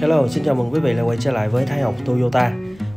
Hello, xin chào mừng quý vị lại quay trở lại với Thái Học Toyota.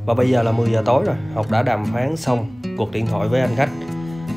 Và bây giờ là 10 giờ tối rồi, Học đã đàm phán xong cuộc điện thoại với anh khách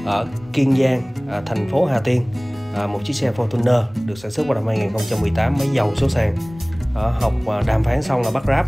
Ở Kiên Giang, à, thành phố Hà Tiên. À, Một chiếc xe Fortuner được sản xuất vào năm 2018 máy dầu số sàn. À, Học à, đàm phán xong là bắt ráp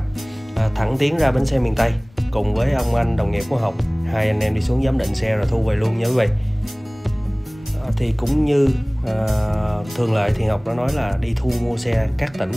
à, thẳng tiến ra bến xe miền Tây Cùng với ông anh đồng nghiệp của Học. Hai anh em đi xuống giám định xe rồi thu về luôn nha quý vị. À, Thì cũng như à, thường lệ thì Học đã nói là đi thu mua xe các tỉnh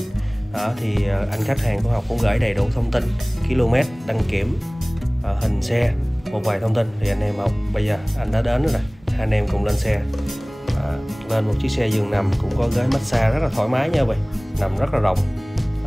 đó, thì ờ, anh khách hàng của học cũng gửi đầy đủ thông tin km đăng kiểm ờ, hình xe một vài thông tin thì anh em học. Bây giờ anh đã đến rồi nè hai anh em cùng lên xe. À, lên một chiếc xe giường nằm cũng có ghế massage rất là thoải mái nha vậy nằm rất là rộng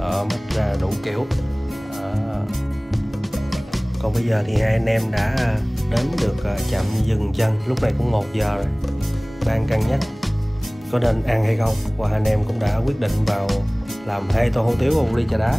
à, massage đủ kiểu. À, còn bây giờ thì hai anh em đã đến được chạm dừng chân lúc này cũng một giờ rồi đang cân nhắc có nên ăn hay không. Và hai anh em cũng đã quyết định vào làm hai tô hủ tiếu và một ly trà đá.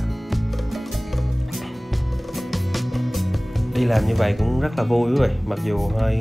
Đi làm như vậy cũng rất là vui quý vị mặc dù hơi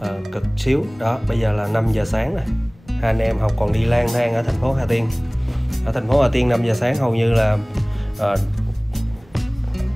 uh, cực xíu. Đó bây giờ là 5 giờ sáng rồi. Hai anh em học còn đi lang thang ở thành phố Hà Tiên. Ở thành phố Hà Tiên 5 giờ sáng hầu như là uh,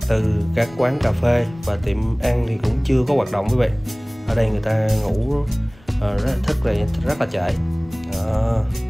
từ các quán cà phê và tiệm ăn thì cũng chưa có hoạt động quý vị. Ở đây người ta ngủ uh, rất thức là rất là trễ. Uh,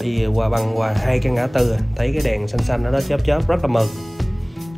đi qua băng qua hai cái ngã tư à, thấy cái đèn xanh xanh ở đó chớp chớp rất là mừng.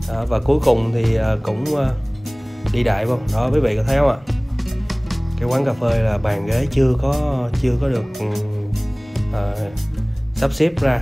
Đó, và cuối cùng thì à, cũng à, đi đại không đó quý vị có thấy không ạ? Cái quán cà phê là bàn ghế chưa có chưa có được uh, sắp xếp ra.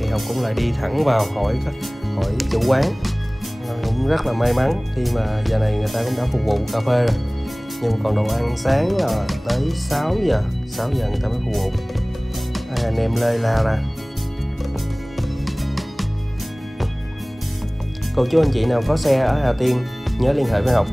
Thì học cũng lại đi thẳng vào hỏi hỏi chủ quán. Cũng rất là may mắn khi mà giờ này người ta cũng đã phục vụ cà phê rồi. Nhưng còn đồ ăn sáng là tới 6 giờ 6 giờ người ta mới phục vụ hai anh em lơi la ra. Cô chú anh chị nào có xe ở Hà Tiên nhớ liên hệ với học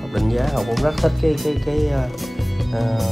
học định giá học cũng rất thích cái cái cái uh,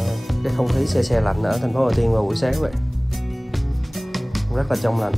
cái không khí xe xe lạnh ở thành phố Hà Tiên vào buổi sáng vậy. Rất là trong lành.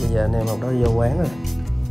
Bây giờ anh em học đó vô quán rồi.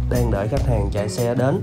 Đang đợi khách hàng chạy xe đến.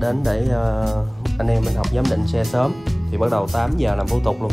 Đến để uh, anh em mình học giám định xe sớm. Thì bắt đầu 8 giờ làm thủ tục luôn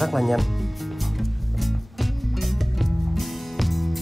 rất là nhanh.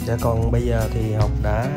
Dạ còn bây giờ thì Học đã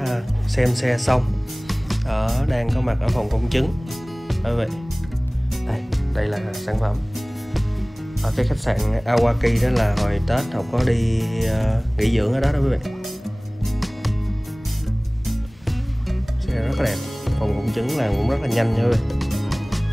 xem xe xong. Ở đang có mặt ở phòng công chứng. Bởi vậy. Đây đây là sản phẩm. Ở cái khách sạn Awaki đó là hồi Tết Học có đi uh, nghỉ dưỡng ở đó đó quý vị. Xe rất là đẹp. Phòng công chứng làm cũng rất là nhanh nha quý vị.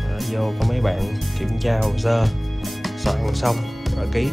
Ờ, vô có mấy bạn kiểm tra hồ sơ. Soạn xong rồi ký.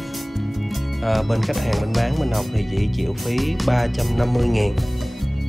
À, bên khách hàng bên bán bên học thì chỉ chịu phí 350 ngàn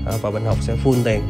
à, và bên học sẽ full tiền.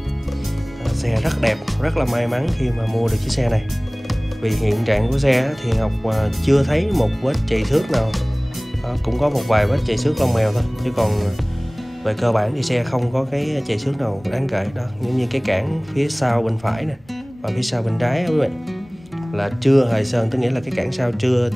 À, xe rất đẹp rất là may mắn khi mà mua được chiếc xe này. Vì hiện trạng của xe thì học à, chưa thấy một vết chạy xước nào. À, cũng có một vài vết chạy xước lông mèo thôi chứ còn về cơ bản thì xe không có cái chạy xước nào đáng kể đó giống như cái cản phía sau bên phải nè và phía sau bên trái quý vị. Là chưa hề sơn tức nghĩa là cái cản sau chưa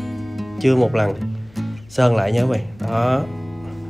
chưa một lần. Sơn lại nhớ vậy đó.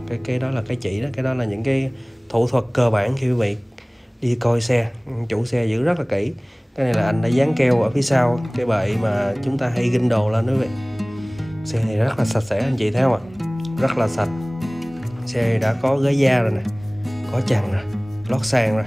Cái cái đó là cái chỉ đó. Cái đó là những cái thủ thuật cơ bản khi quý vị đi coi xe. Chủ xe giữ rất là kỹ. Cái này là anh đã dán keo ở phía sau. Cái bệ mà chúng ta hay ginh đồ lên quý vị. Xe này rất là sạch sẽ, anh chị thấy không ạ? Rất là sạch. Xe đã có ghế da rồi nè. Có chằn rồi lót sàn rồi.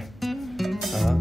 Đó.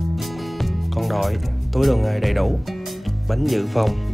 Con đội, túi đồ nghề đầy đủ. Bánh dự phòng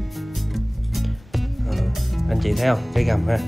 anh chị thấy không? Cái gầm ha.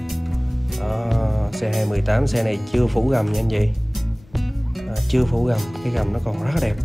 Đó, xe 218 xe này chưa phủ gầm nha anh chị. À, chưa phủ gầm cái gầm nó còn rất đẹp.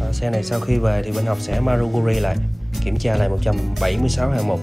À, xe này sau khi về thì bên học sẽ Maruguri lại kiểm tra lại 176 hạng mục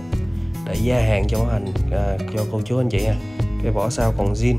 để gia hạn cho bảo hành à, cho cô chú anh chị ha. Cái vỏ sau còn zin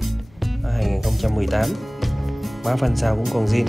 à, 2018 má phanh sau cũng còn zin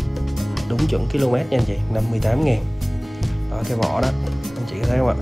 đúng chuẩn km nha anh chị 58 ngàn. Đó cái vỏ đó anh chị có thấy không ạ?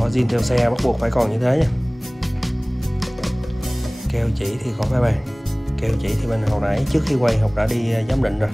Bỏ zin theo xe bắt buộc phải còn như thế nha. Keo chỉ thì có phải bàn. Keo chỉ thì bên hồi nãy trước khi quay học đã đi à, giám định rồi.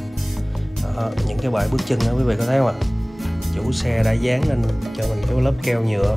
Đó, những cái bãi bước chân đó quý vị có thấy không ạ? Chủ xe đã dán lên cho mình cái lớp keo nhựa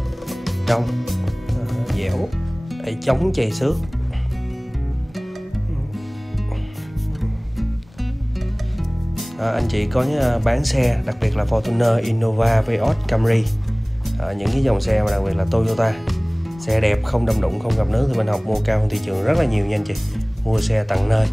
trong ờ, dẻo. Để chống chày xước. À, anh chị có à, bán xe đặc biệt là Fortuner, Innova, Vios, Camry à, những cái dòng xe mà đặc biệt là Toyota xe đẹp không đâm đụng không gặp nước thì mình học mua cao hơn thị trường rất là nhiều nha anh chị. Mua xe tặng nơi.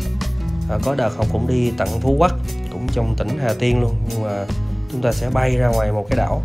À, có đợt học cũng đi tận phú quốc cũng trong tỉnh hà tiên luôn nhưng mà chúng ta sẽ bay ra ngoài một cái đảo.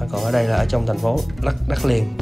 À, còn ở đây là ở trong thành phố đất đất liền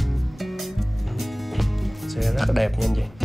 xe rất là đẹp nha anh chị.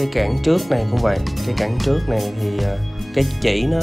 Cái cản trước này cũng vậy. Cái cản trước này thì ờ, cái chỉ nó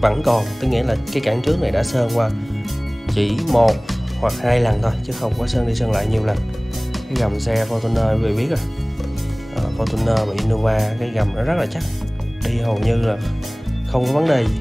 vẫn còn tức nghĩa là cái cản trước này đã sơn qua chỉ một hoặc hai lần thôi chứ không có sơn đi sơn lại nhiều lần. Cái gầm xe Fortuner quý vị biết rồi. À, Fortuner và Innova cái gầm nó rất là chắc. Đi hầu như là không có vấn đề gì.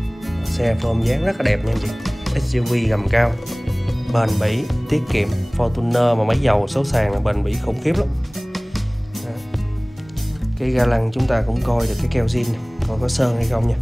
Xe form dáng rất là đẹp nha anh chị. SUV gầm cao bền bỉ tiết kiệm. Fortuner mà máy dầu số sàn là bền bỉ khủng khiếp lắm cái ga lăng chúng ta cũng coi được cái keo zin coi có sơn hay không nha.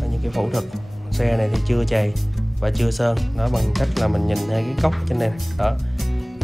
Ở những cái phẫu thuật xe này thì chưa chày và chưa sơn, nó bằng cách là mình nhìn hai cái cốc trên này đó,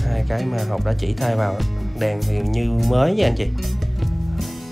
hai cái mà học đã chỉ thay vào, đèn thì như mới nha anh chị.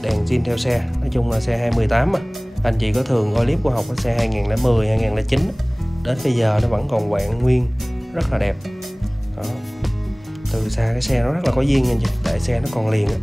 Đèn zin theo xe, nói chung là xe 2018 mà. Anh chị có thường coi clip của học ở xe 2010 2009 đến bây giờ nó vẫn còn quạng nguyên, rất là đẹp. Đó. từ xa cái xe nó rất là có duyên nha anh chị, tại xe nó còn liền á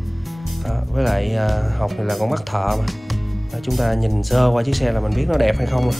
đó, với lại à, học thì là con mắt thợ mà. Đó, chúng ta nhìn sơ qua chiếc xe là mình biết nó đẹp hay không rồi.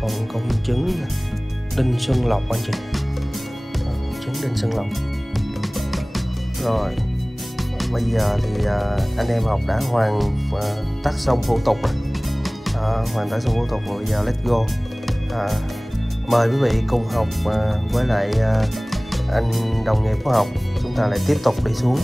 Còn công chứng đinh xuân lộc anh chị. Đó, chứng đinh xuân lộc. Rồi bây giờ thì à, anh em học đã hoàn à, tắt xong thủ tục rồi. À, hoàn tất xong thủ tục rồi giờ let's go. À, mời quý vị cùng học à, với lại à, anh đồng nghiệp của học chúng ta lại tiếp tục đi xuống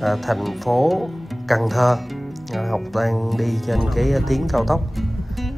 à, thành phố Cần Thơ. À, học đang đi trên cái tuyến cao tốc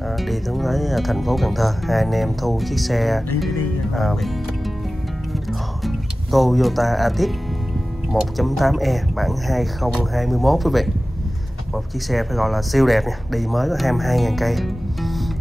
à, đi xuống tới à, thành phố Cần Thơ. Hai anh em thu chiếc xe à, Toyota Altis 1.8e bản 2021 quý vị. Một chiếc xe phải gọi là siêu đẹp nha đi mới có 22.000 cây.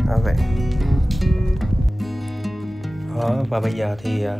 Đó vậy. Đó, và bây giờ thì à,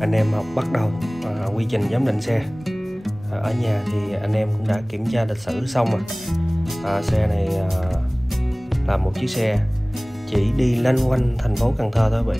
anh em học bắt đầu à, quy trình giám định xe. À, ở nhà thì anh em cũng đã kiểm tra lịch sử xong rồi. À, xe này à, là một chiếc xe chỉ đi lanh quanh thành phố Cần Thơ thôi vậy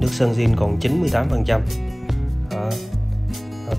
nước sơn zin còn 98 phần trăm.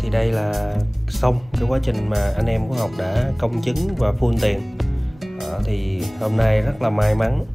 Thì đây là xong cái quá trình mà anh em của học đã công chứng và full tiền. À, thì hôm nay rất là may mắn.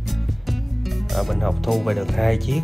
À, mình học thu về được hai chiếc.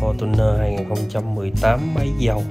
Fortuner 2018 máy dầu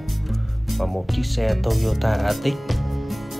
và một chiếc xe Toyota Altis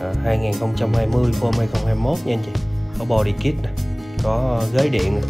à, 2020 Form 2021 nha anh chị. Có body kit này có ghế điện này,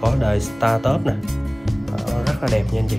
có đời startup nè. À, rất là đẹp nha anh chị.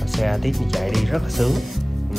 À, xe Altis chạy đi rất là sướng. Ừ.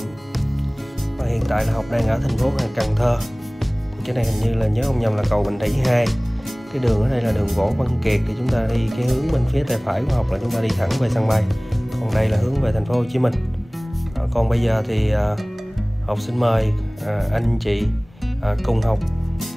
Và hiện tại là học đang ở thành phố Cần Thơ. Cái này hình như là nhớ không nhầm là cầu Bình Thủy 2 cái đường ở đây là đường Võ Văn Kiệt thì chúng ta đi cái hướng bên phía tay phải của học là chúng ta đi thẳng về sân bay còn đây là hướng về thành phố Hồ Chí Minh. À, còn bây giờ thì à, học sinh mời à, anh chị à, cùng học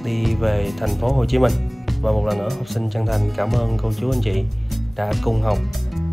đi về thành phố Hồ Chí Minh. Và một lần nữa học sinh chân thành cảm ơn cô chú anh chị đã cùng học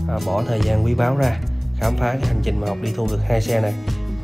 à, bỏ thời gian quý báu ra khám phá cái hành trình mà học đi thu được hai xe này.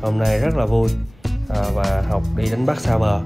Hôm nay rất là vui à, và học đi đánh bắt xa bờ.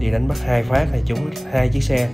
Đi đánh bắt hai phát thì chúng hai chiếc xe.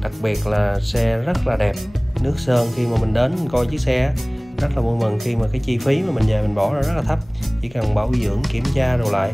Đặc biệt là xe rất là đẹp. Nước sơn khi mà mình đến mình coi chiếc xe rất là vui mừng khi mà cái chi phí mà mình về mình bỏ ra rất là thấp. Chỉ cần bảo dưỡng kiểm tra rồi lại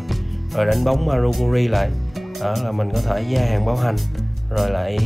rồi đánh bóng Maruguri lại. Đó là mình có thể gia hàng bảo hành rồi lại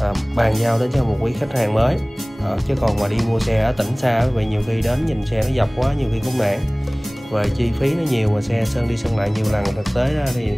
à, bàn giao đến cho một quý khách hàng mới. Đó, chứ còn mà đi mua xe ở tỉnh xa vậy nhiều khi đến nhìn xe nó dập quá nhiều khi cũng nản. Về chi phí nó nhiều mà xe sơn đi sơn lại nhiều lần thực tế ra thì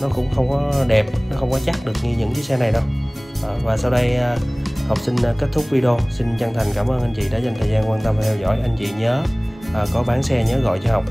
nó cũng không có đẹp nó không có chắc được như những chiếc xe này đâu. À, và sau đây à, học sinh à, kết thúc video. Xin chân thành cảm ơn anh chị đã dành thời gian quan tâm theo dõi. Anh chị nhớ à, có bán xe nhớ gọi cho học.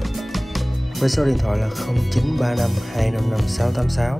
Với số điện thoại là 0935 255 686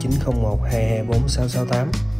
0901 224 668